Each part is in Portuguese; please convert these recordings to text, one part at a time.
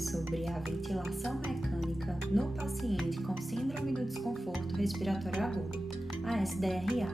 sobre a ventilação mecânica no paciente com síndrome do desconforto respiratório agudo, a SDRA.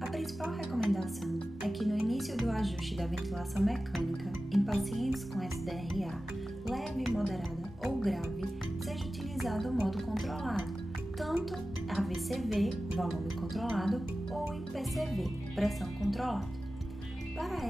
A principal recomendação é que no início do ajuste da ventilação mecânica em pacientes com SDRA leve, moderada ou grave, seja utilizado o modo controlado, tanto AVCV, volume controlado, ou IPCV, pressão controlada.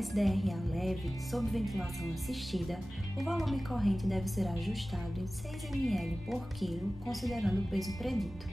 SDRA leve, sob ventilação assistida, o volume corrente deve ser ajustado em 6 ml por quilo, considerando o peso predito.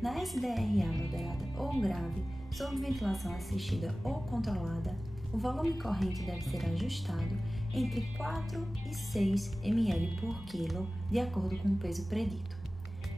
Na SDRA moderada ou grave, sob ventilação assistida ou controlada, o volume corrente deve ser ajustado entre 4 e 6 ml por quilo, de acordo com o peso predito.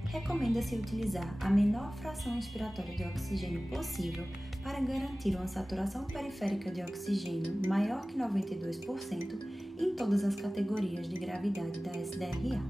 Recomenda-se utilizar a menor fração inspiratória de oxigênio possível para garantir uma saturação periférica de oxigênio maior que 92% em todas as categorias de gravidade da SDRA.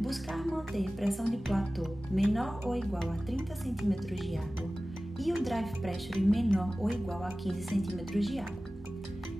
Buscar manter pressão de platô menor ou igual a 30 cm de água e o drive pressure menor ou igual a 15 cm de água.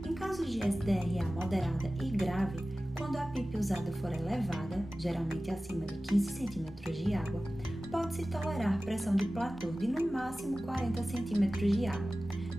Em casos de SDRA moderada e grave, quando a PIP usada for elevada, geralmente acima de 15 cm de água, pode-se tolerar pressão de platô de no máximo 40 cm de água,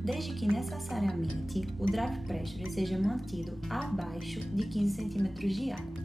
desde que necessariamente o drive pressure seja mantido abaixo de 15 cm de água.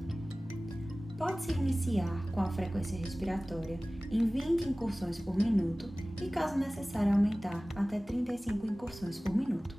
Pode-se iniciar com a frequência respiratória em 20 incursões por minuto e, caso necessário, aumentar até 35 incursões por minuto.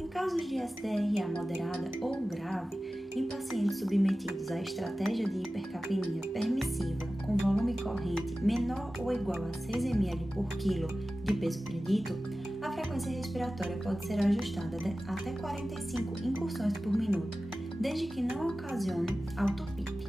Em casos de SDRA moderada ou grave, em pacientes submetidos à estratégia de hipercapnia permissiva com volume corrente menor ou igual a 6 ml por quilo de peso predito, a frequência respiratória pode ser ajustada até 45 incursões por minuto, desde que não ocasione autopipe.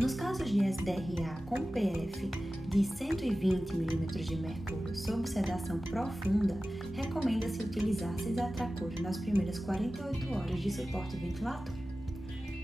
Nos casos de SDRA com PF de 120 mm de mercúrio sob sedação profunda, recomenda-se utilizar cisatracúrio nas primeiras 48 horas de suporte ventilatório.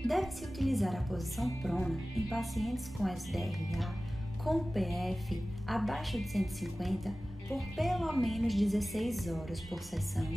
Deve-se utilizar a posição prona em pacientes com SDRA com PF abaixo de 150 por pelo menos 16 horas por sessão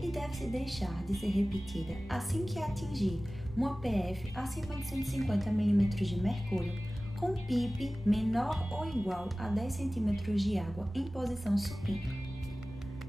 e deve-se deixar de ser repetida assim que atingir uma PF acima de 150 mm de mercúrio, com PIP menor ou igual a 10 cm de água em posição supina.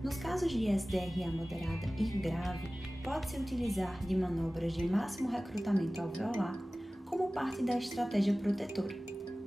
Nos casos de SDRA moderada e grave, pode-se utilizar de manobras de máximo recrutamento alveolar como parte da estratégia protetora,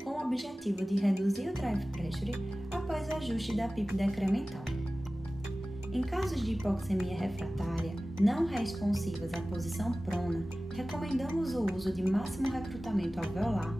com o objetivo de reduzir o drive pressure após o ajuste da PIP decremental. Em casos de hipoxemia refratária não responsivas à posição prona, recomendamos o uso de máximo recrutamento alveolar,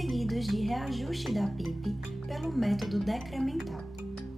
seguidos de reajuste da PIP pelo método decremental,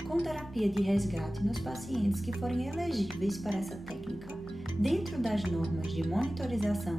com terapia de resgate nos pacientes que forem elegíveis para essa técnica, dentro das normas de monitorização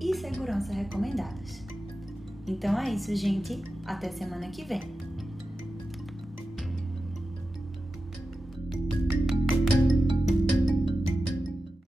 e segurança recomendadas. Então é isso, gente. Até semana que vem.